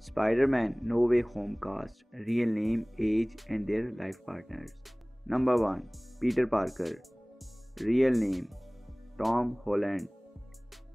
Spider-Man No Way Home cast, real name, age and their life partners. Number 1. Peter Parker. Real name Tom Holland.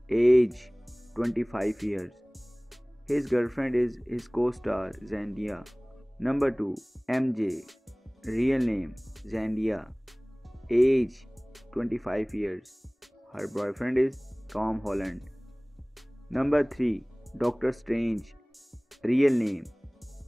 Age 25 years. His girlfriend is his co-star Zendaya. Number 2. MJ. Real name Zendaya. Age 25 years. Her boyfriend is Tom Holland. Number 3. Doctor Strange. Real name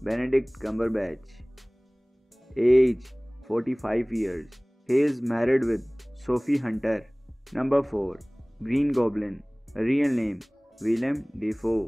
Benedict Cumberbatch. Age 45 years. He is married with Sophie Hunter. Number 4. Green Goblin. Real name Willem Dafoe.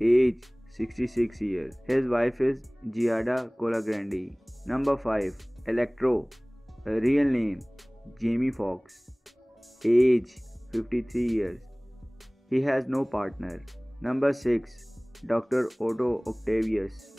Age 66 years. His wife is Giada Colagrande. Number 5. Electro. Real name Jamie Foxx. Age 53 years. He has no partner. Number 6. Dr. Otto Octavius.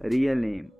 Real name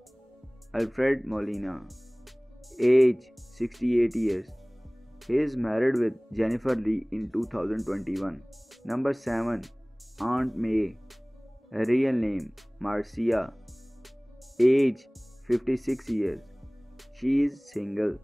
Alfred Molina. Age 68 years. He is married with Jennifer Lee in 2021. Number 7. Aunt May. Real name Marcia. Age 56 years. She is single.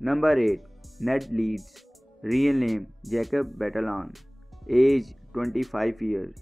Number 8. Ned Leeds. Real name Jacob Batalon. Age 25 years.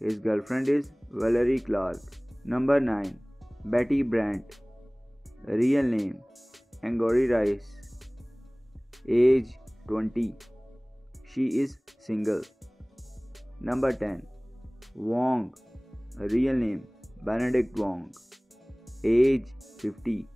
His girlfriend is Valerie Clark. Number 9. Betty Brandt. Real name Angourie Rice. Age 20. She is single. Number 10. Wong. Real name Benedict Wong. Age 50.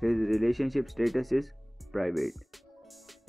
His relationship status is private.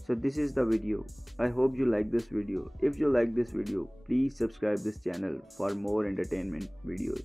So this is the video. I hope you like this video. If you like this video, please subscribe this channel for more entertainment videos.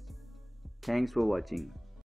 Thanks for watching.